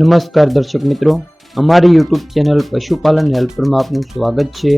નમસ્કાર દર્શક મિત્રો, અમારી યુટ્યુબ ચેનલ પશુપાલન હેલ્પરમાં આપનું સ્વાગત છે.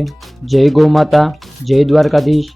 જય ગૌ માતા, જય દ્વારકાધીશ.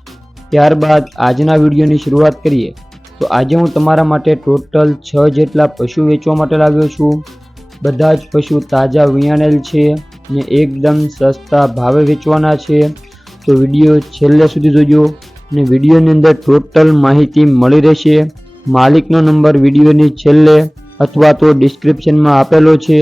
ત્યારબાદ આજના વિડીયોની શરૂઆત કરીએ. તો આજે હું તમારા માટે ટોટલ છ જેટલા પશુ વેચવા માટે લાવ્યો છું. બધા જ પશુ તાજા વિયાણેલ છે ને એકદમ સસ્તા ભાવે વેચવાના છે. તો વીડિયો છેલ્લે સુધી જોજો ને વિડીયોની અંદર ટોટલ માહિતી મળી રહેશે. માલિકનો નંબર વિડીયોની છેલ્લે અથવા તો ડિસ્ક્રિપ્શનમાં આપેલો છે.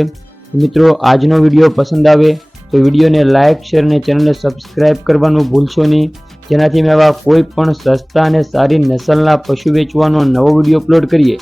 મિત્રો, આજનો વીડિયો પસંદ આવે તો વિડીયોને લાઇક શેર અને ચેનલને સબસ્ક્રાઇબ કરવાનું ભૂલશો નહીં. જેનાથી મેં આવા કોઈ પણ સસ્તા અને સારી નસલના પશુ વેચવાનો નવો વીડિયો અપલોડ કરીએ.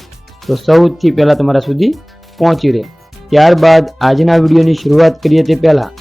તો સૌથી પહેલાં તમારા સુધી પહોંચી રહે. ત્યારબાદ આજના વિડીયોની શરૂઆત કરીએ તે પહેલાં,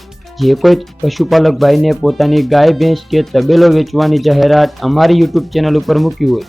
જે કોઈ પશુપાલક ભાઈને પોતાની ગાય, ભેંસ કે તબેલો વેચવાની જાહેરાત અમારી યુટ્યુબ ચેનલ ઉપર મૂકી હોય,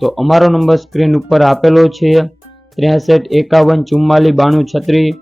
તો અમારો નંબર સ્ક્રીન ઉપર આપેલો છે. ત્રેસઠ, એકાવન, ચુમ્માલીસ, બાણું, છત્રીસ.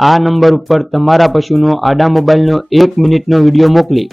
આ નંબર ઉપર તમારા પશુનો આડા મોબાઈલનો એક મિનિટનો વીડિયો મોકલી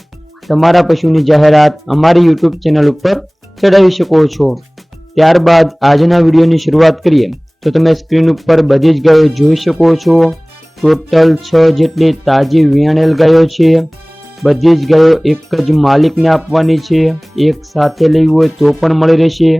તમારા પશુની જાહેરાત અમારી યુટ્યુબ ચેનલ ઉપર ચડાવી શકો છો. ત્યારબાદ આજના વિડીયોની શરૂઆત કરીએ. તો તમે સ્ક્રીન ઉપર બધી જ ગાયો જોઈ શકો છો. ટોટલ છ જેટલી તાજી વિયાણેલ ગાયો છે. બધી જ ગાયો એક જ માલિકને આપવાની છે. એક સાથે લેવી હોય તો પણ મળી રહેશે.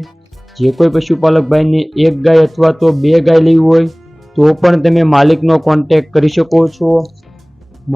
જે કોઈ પશુપાલક ભાઈને એક ગાય અથવા તો બે ગાય લેવી હોય, તો પણ તમે માલિકનો કોન્ટેક્ટ કરી શકો છો.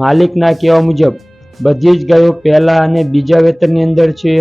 માલિકના કહેવા મુજબ, બધી જ ગાયો પહેલાં અને બીજા વેતરની અંદર છે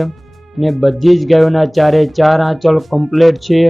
ને બધી જ ગાયોના ચારે ચાર આંચળ કમ્પ્લેટ છે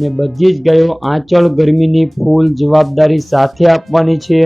ને બધી જ ગાયો આંચળ ગરમીની ફૂલ જવાબદારી સાથે આપવાની છે.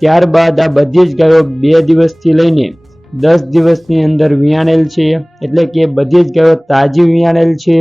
ત્યારબાદ આ બધી જ ગાયો બે દિવસથી લઈને દસ દિવસની અંદર વિયાણેલ છે, એટલે કે બધી જ ગાયો તાજી વિયાણેલ છે.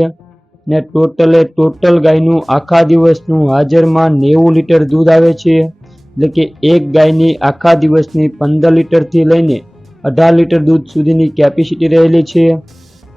ને ટોટલે ટોટલ ગાયનું આખા દિવસનું હાજરમાં નેવું લીટર દૂધ આવે છે. એટલે કે એક ગાયની આખા દિવસની પંદર લીટરથી લઈને અઢાર લીટર દૂધ સુધીની કેપેસિટી રહેલી છે.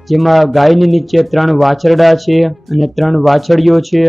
જેમાં ગાયની નીચે ત્રણ વાછરડા છે અને ત્રણ વાછડીઓ છે.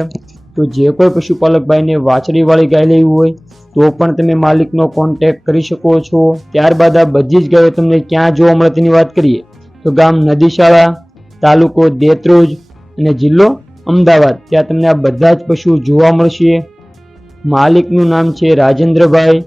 તો જે કોઈ પશુપાલક ભાઈને વાછડીવાળી ગાય લેવી હોય, તો પણ તમે માલિકનો કોન્ટેક કરી શકો છો. ત્યારબાદ આ બધી જ ગાયો તમને ક્યાં જોવા મળે તેની વાત કરીએ. તો ગામ નદીશાળા, તાલુકો દેત્રોજ અને જિલ્લો અમદાવાદ. ત્યાં તમને આ બધા જ પશુ જોવા મળશે. માલિકનું નામ છે રાજેન્દ્રભાઈ.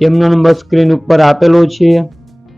તેમનો નંબર સ્ક્રીન ઉપર આપેલો છે.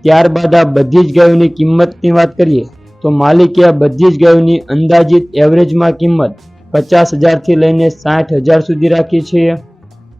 ત્યારબાદ આ બધી જ ગાયોની કિંમતની વાત કરીએ, તો માલિકે આ બધી જ ગાયોની અંદાજિત એવરેજમાં કિંમત પચાસ હજારથી લઈને સાઠ હજાર સુધી રાખી છે.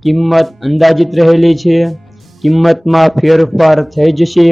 કિંમત અંદાજિત રહેલી છે. કિંમતમાં ફેરફાર થઈ જશે.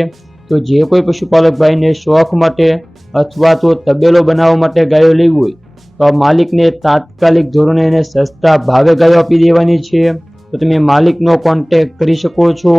તો જે કોઈ પશુપાલક ભાઈને શોખ માટે અથવા તો તબેલો બનાવવા માટે ગાયો લેવી હોય, તો માલિકને તાત્કાલિક ધોરણે એને સસ્તા ભાવે ગાયો આપી દેવાની છે. તો તમે માલિકનો કોન્ટેક કરી શકો છો.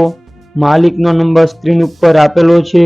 માલિકનો નંબર સ્ક્રીન ઉપર આપેલો છે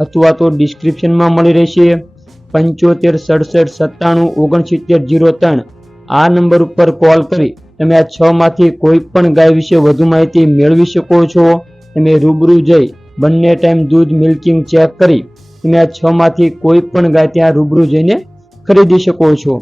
અથવા તો ડિસ્ક્રિપ્શનમાં મળી રહેશે. પંચોતેર, સડસઠ, સત્તાણું, ઓગણસિત્તેર, જીરો ત્રણ. આ નંબર ઉપર કોલ કરી તમે આ છ માંથી કોઈ પણ ગાય વિશે વધુ માહિતી મેળવી શકો છો. તમે રૂબરૂ જઈ બંને ટાઈમ દૂધ મિલ્કિંગ ચેક કરી તમે આ છ માંથી કોઈ પણ ગાય ત્યાં રૂબરૂ જઈને ખરીદી શકો છો.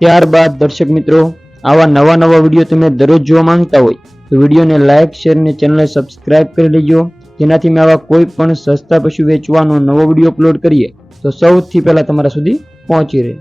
ત્યારબાદ દર્શક મિત્રો, આવા નવા નવા વીડિયો તમે દરરોજ જોવા માંગતા હોય, તો વિડીયોને લાઇક શેર અને ચેનલને સબસ્ક્રાઇબ કરી લેજો. જેનાથી મેં આવા કોઈ પણ સસ્તા પશુ વેચવાનો નવો વીડિયો અપલોડ કરીએ, તો સૌથી પહેલા તમારા સુધી પહોંચી રહે.